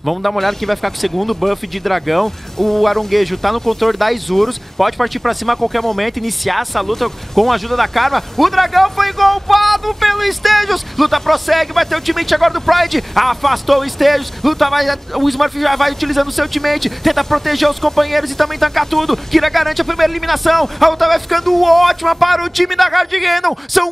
Vamos dar uma olhada quem vai ficar com o segundo buff de dragão. O Aronguejo tá no controle da Isurus, pode partir pra cima a qualquer momento, iniciar essa luta com a ajuda da Karma. O dragão foi golpado pelo Estejos. Luta prossegue, vai ter o ultimate agora do Pride. Afastou o Estejos. Luta vai. O Smurf já vai utilizando o seu ultimate. Tenta proteger os companheiros e também tancar tudo. Kira garante a primeira eliminação. A luta vai ficando ótima para o time da Hard Cannon. São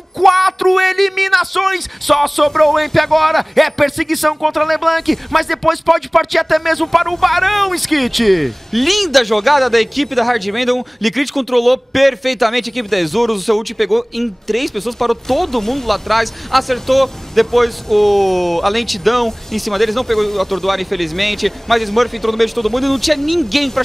quatro eliminações. Só sobrou o Emp agora. É perseguição contra LeBlanc. Mas depois pode partir até mesmo para o Barão, Skit. Linda jogada da equipe da Hard Random. Licrit controlou perfeitamente a equipe da Exurus. O seu ult pegou em três pessoas, parou todo mundo lá atrás, acertou depois o... a lentidão em cima deles, não pegou o atordoar, infelizmente, mas Smurf entrou no meio de todo mundo e não tinha ninguém para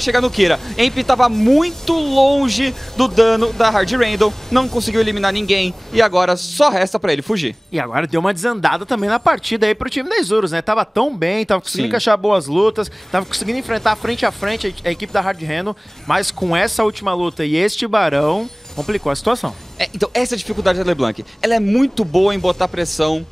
chegar no Kira. Emp estava muito longe do dano da Hard Randall, não conseguiu eliminar ninguém e agora só resta para ele fugir. E agora deu uma desandada também na partida aí pro time da Exurus, né? Tava tão bem, tava conseguindo Sim. encaixar boas lutas, tava conseguindo enfrentar frente a frente a equipe da Hard Randall, mas com essa última última luta e este Barão complicou a situação. É, então, essa é a dificuldade da LeBlanc. Ela é muito boa em botar pressão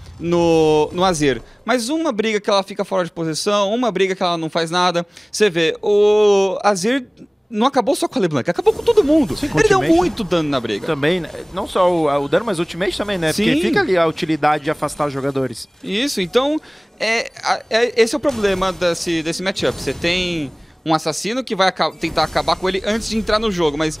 no, no Azir. Mas uma briga que ela fica fora de posição, uma briga que ela não faz nada. Você vê, o Azir não acabou só com a LeBlanc, acabou com todo mundo. Sim, Ele deu muito dano na briga. Também, né? não só o, o dano, mas o ultimate também, né? Sim. Porque fica ali a utilidade de afastar os jogadores. Isso, então, é, é esse é o problema desse, desse matchup. Você tem um assassino que vai tentar acabar com ele antes de entrar no jogo. Mas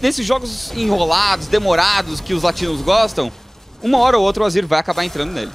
nesses jogos enrolados, demorados, que os latinos gostam, uma hora ou outra o Azir vai acabar entrando nele.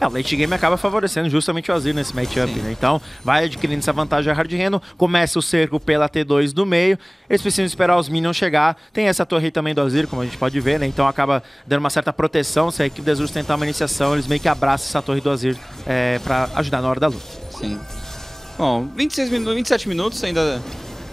É, o late game acaba favorecendo justamente o Azir nesse matchup, né? Então, vai adquirindo essa vantagem a Hard Reno, começa o cerco pela T2 do meio, eles precisam esperar os minions chegar, tem essa torre também do Azir, como a gente pode ver, né? Então acaba dando uma certa proteção, se a equipe da Azur tentar uma iniciação, eles meio que abraçam essa torre do Azir é, pra ajudar na hora da luta. Sim. Bom, 26 minutos, 27 minutos ainda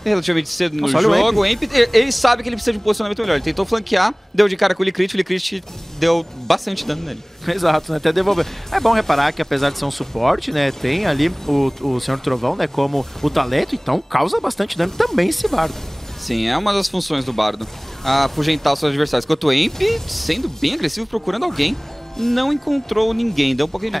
relativamente cedo no Nossa, jogo. O Emp, ele sabe que ele precisa de um posicionamento melhor. Ele tentou flanquear, deu de cara com o Licrit, o Licrit deu bastante dano nele. Exato, né? Até devolver. É bom reparar que apesar de ser um suporte, né, tem ali o, o Senhor Trovão, né, como o talento, então causa bastante dano também esse bardo. Sim, é uma das funções do bardo. Afugentar os seus adversários. Enquanto o Emp, sendo bem agressivo, procurando alguém não encontrou ninguém, deu um pouquinho de É,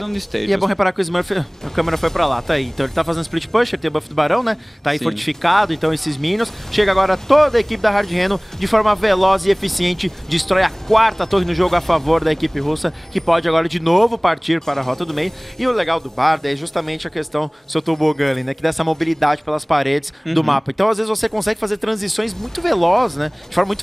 dano no stage. E é bom reparar que o Smurf, a câmera foi pra lá, tá aí. Então ele tá fazendo split push, ele tem o buff do Barão, né? Tá aí Sim. fortificado, então esses minions. Chega agora toda a equipe da Hard Reno de forma veloz e eficiente, destrói a quarta torre no jogo a favor da equipe russa, que pode agora de novo partir para a rota do meio. E o legal do Bard é justamente a questão do seu tobogã ali, né? Que dá essa mobilidade pelas paredes do Uhum. mapa. Então às vezes você consegue fazer transições muito velozes, né? De forma muito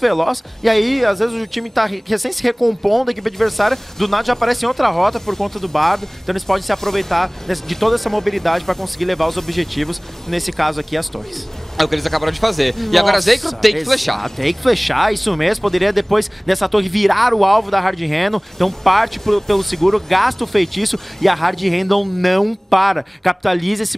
veloz. E aí, às vezes, o time tá re- recém se recompondo, a equipe adversária, do nada já aparece em outra rota por conta do bardo. Então eles podem se aproveitar de toda essa mobilidade para conseguir levar os objetivos, nesse caso aqui, as torres. É o que eles acabaram de fazer. e agora Nossa, Zekro tem que flechar. Tem que flechar, isso mesmo. Poderia depois dessa torre virar o alvo da Hard Random. Então parte pro- pelo seguro, gasta o feitiço e a Hard Random não para. Capitaliza esse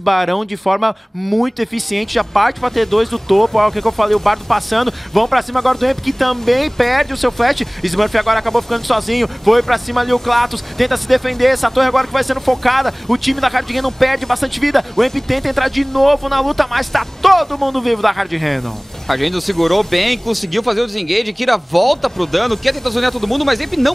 barão de forma muito eficiente. Já parte pra T2 do topo. Olha o que, que eu falei, o bardo passando. Vão pra cima agora do Emp, que também perde o seu flash. Smurf agora acabou ficando sozinho. Foi pra cima ali o Klatus. Tenta se defender. Essa torre agora que vai sendo focada. O time da Hard Random perde bastante vida. O Emp tenta entrar de novo na luta, mas tá todo mundo vivo da Hard Random. A gente segurou bem, conseguiu fazer o desengage. Kira volta pro dano, quer tentar zonear todo mundo, mas Emp não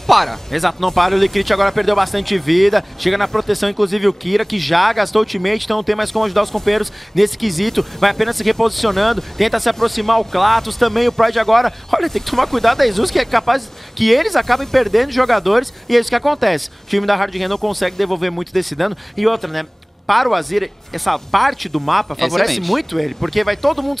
para. Exato, não para. O Licrit agora perdeu bastante vida. Chega na proteção, inclusive o Kira, que já gastou ultimate, então não tem mais como ajudar os companheiros nesse quesito. Vai apenas se reposicionando, tenta se aproximar o Klatus, também o Pride agora. Olha, tem que tomar cuidado da Jesus, que é capaz que eles acabem perdendo jogadores, e é isso que acontece. O time da Hard Random consegue devolver muito desse dano. E outra, né? Para o Azir, essa parte do mapa favorece Excelente. muito ele, porque vai todo mundo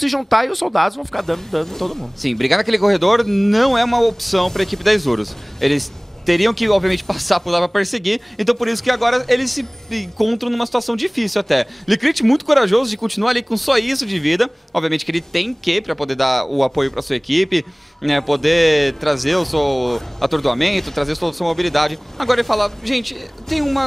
se juntar e os soldados vão ficar dando dano todo mundo. Sim, brigar naquele corredor não é uma opção para a equipe da Isurus. Eles teriam que, obviamente, passar por lá para perseguir, então por isso que agora eles se encontram numa situação difícil até. Licrit muito corajoso de continuar ali com só isso de vida. Obviamente que ele tem que para poder dar o apoio para sua equipe, né, poder trazer o seu atordoamento, trazer sua, sua mobilidade. Agora ele fala, gente, tem uma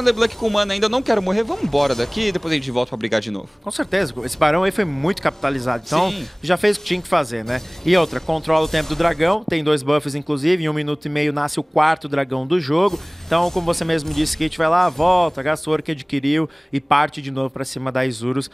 LeBlanc com mana ainda, não quero morrer, vamos embora daqui, depois a gente volta para brigar de novo. Com certeza, esse barão aí foi muito capitalizado. Então, Sim. já fez o que tinha que fazer, né? E outra, controla o tempo do dragão, tem dois buffs, inclusive, em um minuto e meio nasce o quarto dragão do jogo. Então, como você mesmo disse, Kate vai lá, volta, gasta o ouro que adquiriu e parte de novo pra cima da Isurus.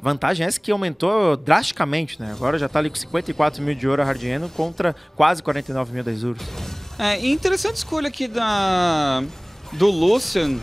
Vantagem é essa que aumentou drasticamente, né? Agora já tá ali com 54 mil de ouro a Hardiano contra quase 49 mil da Isurus. É, interessante escolha aqui da do Lucian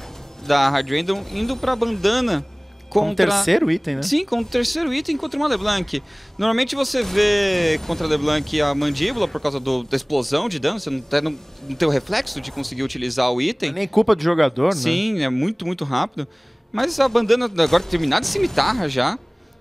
da Hard Random indo pra bandana Com o contra terceiro item, né? Sim, com o terceiro item contra uma LeBlanc. Normalmente você vê contra a LeBlanc a mandíbula por causa do- da explosão de dano, você não, tem- não, não tem o reflexo de conseguir utilizar o Não é item. nem culpa do jogador, né? Sim, é muito, muito rápido. Mas a bandana agora terminada de cimitarra já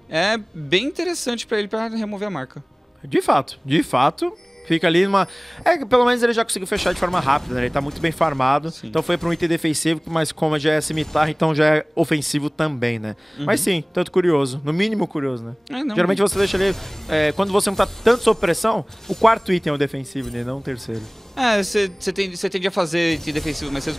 é bem interessante pra ele pra remover a marca. De fato, de fato. Fica ali numa. É que pelo menos ele já conseguiu fechar de forma rápida, né? Ele tá muito bem farmado. Sim. Então foi para um item defensivo, mas como já é cimitarra, então já é ofensivo também, né? Mas sim, tanto curioso. No mínimo curioso, né? É, não, Geralmente você deixa ali. é, quando você não tá tanto sob pressão, o quarto item é o defensivo, né? Não o terceiro. É, você tende, cê tende a fazer de defensivo mais cedo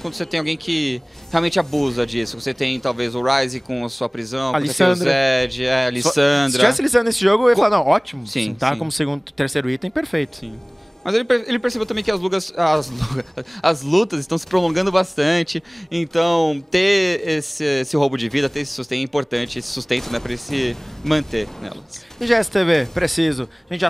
quando você tem alguém que realmente abusa disso. Você tem talvez o Ryze com a sua prisão, A você o. Zed, é, a Se Lissandra. tivesse Lissandra nesse jogo, eu ia falar, não, ótimo. Sim, Sim, tá sim. como segundo, terceiro item, perfeito. Sim. Mas ele, ele percebeu também que as, lugas, as, as lutas estão se prolongando bastante. Então, ter esse, esse roubo de vida, ter esse sustento é importante, esse sustento, né, pra ele se manter nelas. E GSTV, preciso. A gente já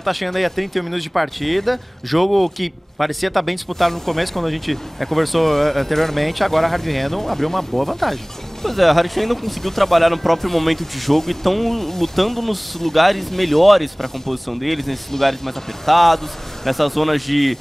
tá chegando aí a 31 minutos de partida. Jogo que parecia estar bem disputado no começo, quando a gente é, conversou é, anteriormente. Agora a Hard Random abriu uma boa vantagem. Pois é, a Harichen não conseguiu trabalhar no próprio momento de jogo e estão lutando nos lugares melhores para a composição deles, nesses lugares mais apertados, nessas zonas de,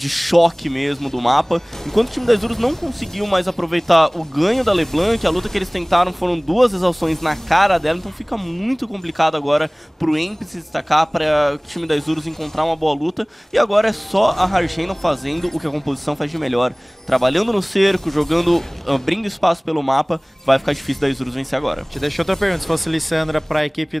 de choque mesmo do mapa. Enquanto o time da Isurus não conseguiu mais aproveitar o ganho da LeBlanc, a luta que eles tentaram foram duas exaustões na cara dela, então fica muito complicado agora pro Emp se destacar, para o time da Isurus encontrar uma boa luta. E agora é só a Harshen fazendo o que a composição faz de melhor, trabalhando no cerco, jogando, abrindo espaço pelo mapa, vai ficar difícil da Isurus vencer agora. Te deixo outra pergunta. Se fosse Lissandra pra equipe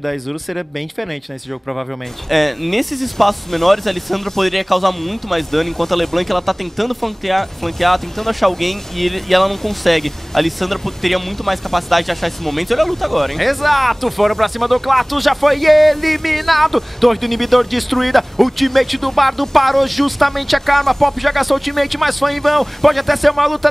da Izuru, seria bem diferente nesse jogo, provavelmente. É, nesses espaços menores, a Alessandra poderia causar muito mais dano, enquanto a LeBlanc ela tá tentando flanquear, flanquear tentando achar alguém e, ele- e ela não consegue. A Alessandra po- teria muito mais capacidade de achar esse momento. Olha a luta agora, hein? Exato, foram pra cima do Klatus, já foi eliminado. Torre do inibidor destruída. Ultimate do Bardo parou justamente a Karma. Pop já gastou ultimate, mas foi em vão. Pode até ser uma luta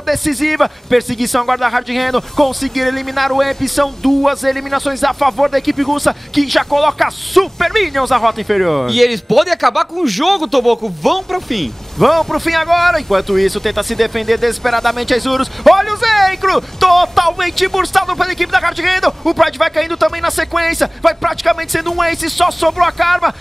decisiva. Perseguição agora da Hard Reno. Conseguir eliminar o Emp. São duas eliminações a favor da equipe russa, que já coloca Super Minions na rota inferior. E eles podem acabar com o jogo, Toboco. Vão pro fim. Vão pro fim agora. Enquanto isso, tenta se defender desesperadamente a Isurus. Olha o Zencro, totalmente burstado pela equipe da Hard Handle. O Pride vai caindo também na sequência, vai praticamente sendo um ace, só sobrou a Karma.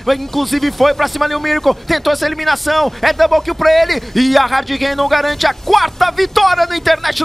Inclusive foi pra cima ali o Miracle, tentou essa eliminação, é double kill pra ele. E a Hard Handle garante a quarta vitória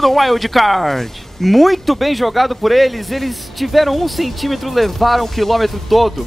no Wild Card. Muito bem jogado por eles, eles tiveram um centímetro, levaram o quilômetro todo.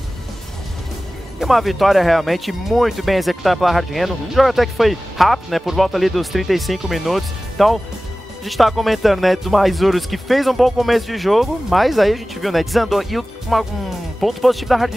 E uma vitória realmente muito bem executada pela Hard Reno. Uhum. O jogo até que foi rápido, né? Por volta ali dos 35 minutos. Então, a gente tava comentando, né, do Maizurus que fez um bom começo de jogo, mas aí a gente viu, né, desandou. E uma, um ponto positivo da Hard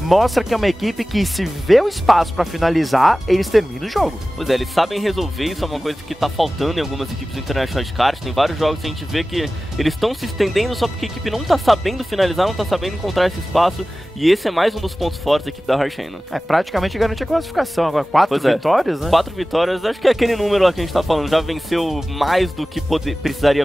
mostra que é uma equipe que se vê o espaço para finalizar, eles terminam o jogo. Pois é, eles sabem resolver, isso é uma coisa que tá faltando em algumas equipes do International de Kart. Tem vários jogos que a gente vê que eles estão se estendendo só porque a equipe não tá sabendo finalizar, não tá sabendo encontrar esse espaço. E esse é mais um dos pontos fortes da equipe da Hard. É, praticamente garante a classificação. Agora, quatro pois é. vitórias, é. né? Quatro vitórias, acho que é aquele número lá que a gente tá falando, já venceu mais do que precisaria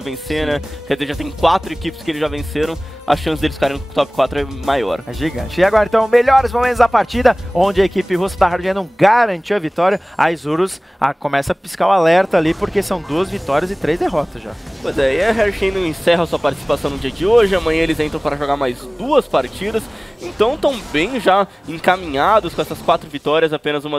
vencer, Sim. né? Quer dizer, já tem quatro equipes que eles já venceram, a chance deles ficarem no top 4 é maior. É gigante. E agora, então, melhores momentos da partida, onde a equipe russa da Hard não garantiu a vitória. A Isurus ah, começa a piscar o alerta ali, porque são duas vitórias e três derrotas já. Pois é, e a Hershey encerra sua participação no dia de hoje. Amanhã eles entram para jogar mais duas partidas. Então estão bem já encaminhados com essas quatro vitórias, apenas uma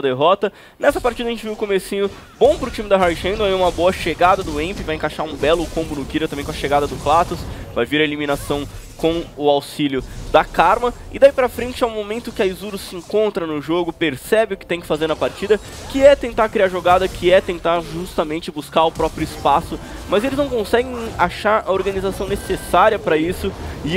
derrota. Nessa partida a gente viu o comecinho bom pro time da Harshendon, aí uma boa chegada do Emp, vai encaixar um belo combo no Kira também com a chegada do Klatos. Vai vir a eliminação com o auxílio da Karma. E daí pra frente é o momento que a Izuru se encontra no jogo, percebe o que tem que fazer na partida, que é tentar criar jogada, que é tentar justamente buscar o próprio espaço. Mas eles não conseguem achar a organização necessária para isso e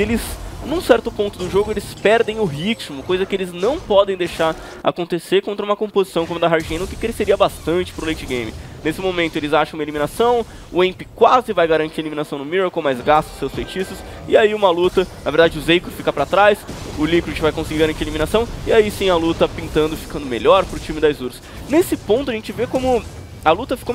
eles num certo ponto do jogo eles perdem o ritmo, coisa que eles não podem deixar acontecer contra uma composição como a da Hargeno, que cresceria bastante pro late game. Nesse momento eles acham uma eliminação, o Imp quase vai garantir a eliminação no Miracle, mas gasta seus feitiços, e aí uma luta, na verdade o Zeiko fica pra trás, o Liquid vai conseguir garantir a eliminação, e aí sim a luta pintando, ficando melhor pro time das Urus. Nesse ponto a gente vê como a luta ficou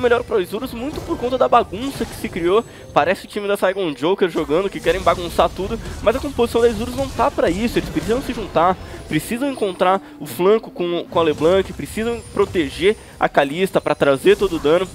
melhor para os Isurus muito por conta da bagunça que se criou. Parece o time da Saigon Joker jogando, que querem bagunçar tudo, mas a composição da Isurus não tá para isso. Eles precisam se juntar, precisam encontrar o flanco com, com a LeBlanc, precisam proteger a Kalista para trazer todo o dano.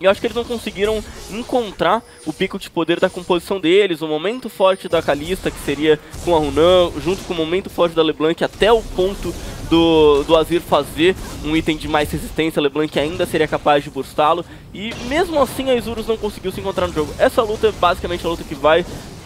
E eu acho que eles não conseguiram encontrar o pico de poder da composição deles, o momento forte da Kalista, que seria com a Runan, junto com o momento forte da LeBlanc, até o ponto do, do Azir fazer um item de mais resistência, LeBlanc ainda seria capaz de burstá-lo. E mesmo assim a Isurus não conseguiu se encontrar no jogo. Essa luta é basicamente a luta que vai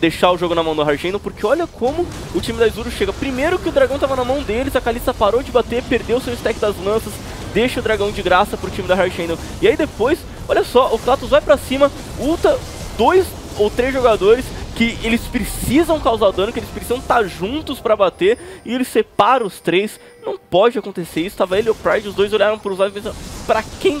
deixar o jogo na mão do Argento, porque olha como o time da Isurus chega. Primeiro que o dragão estava na mão deles, a Kalista parou de bater, perdeu seu stack das lanças, deixa o dragão de graça pro time da Harshandle. E aí depois, olha só, o Kratos vai pra cima, ulta dois ou três jogadores que eles precisam causar dano, que eles precisam estar juntos para bater, e ele separa os três. Não pode acontecer isso. Tava ele e o Pride, os dois olharam para os lados e pensaram, pra quem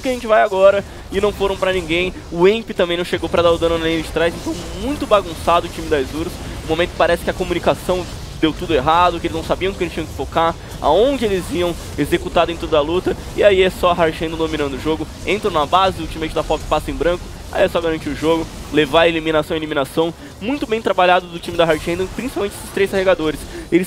que a gente vai agora? E não foram para ninguém. O Emp também não chegou para dar o dano na linha de trás, então muito bagunçado o time das Urus. No momento parece que a comunicação deu tudo errado, que eles não sabiam que eles tinham que focar, aonde eles iam executar dentro da luta, e aí é só Harshendo dominando o jogo, entra na base, o ultimate da Pop passa em branco, aí é só garantir o jogo, levar eliminação a eliminação, muito bem trabalhado do time da Hardhandle, principalmente esses três carregadores. Eles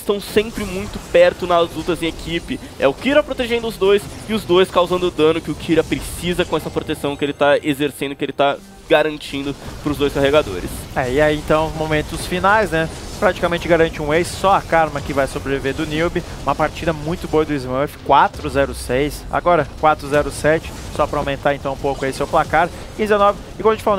estão sempre muito perto nas lutas em equipe. É o Kira protegendo os dois e os dois causando o dano que o Kira precisa com essa proteção que ele está exercendo, que ele está garantindo para os dois carregadores. É, e aí então, momentos finais, né? praticamente garante um ace, só a Karma que vai sobreviver do Newbie. Uma partida muito boa do Smurf, 4-0-6, agora 4-0-7, só para aumentar então um pouco aí seu placar. 15-9, e como a gente falou,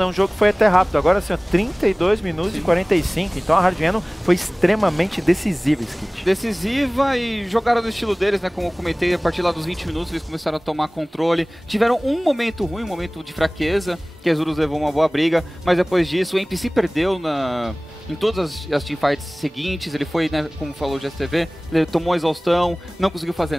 né, um jogo que foi até rápido, agora assim, ó, 32 minutos Sim. e 45, então a Hard foi extremamente decisiva, Skit. Decisiva e jogaram no estilo deles, né, como eu comentei, a partir lá dos 20 minutos eles começaram a tomar controle, tiveram um momento ruim, um momento de fraqueza, que a Zurus levou uma boa briga, mas depois disso o NPC perdeu na em todas as, as teamfights seguintes, ele foi, né, como falou o GSTV, ele tomou exaustão, não conseguiu fazer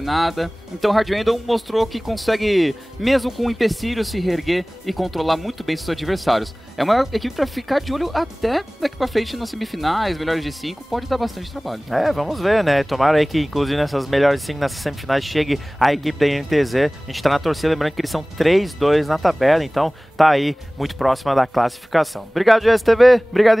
nada. Então Hard Randall mostrou que consegue, mesmo com um empecilho, se reerguer e controlar muito bem seus adversários. É uma equipe para ficar de olho até daqui para frente nas semifinais, melhores de 5, pode dar bastante trabalho. É, vamos ver, né? Tomara aí que, inclusive, nessas melhores de 5, nessas semifinais, chegue a equipe da INTZ. A gente tá na torcida, lembrando que eles são 3-2 na tabela, então tá aí muito próxima da classificação. Obrigado, GSTV, obrigado,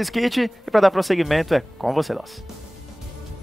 Skit, e para dar prosseguimento é com você, Loss.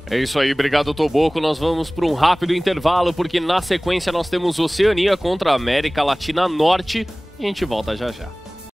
É isso aí, obrigado Toboco. Nós vamos para um rápido intervalo, porque na sequência nós temos Oceania contra a América Latina Norte. A gente volta já já.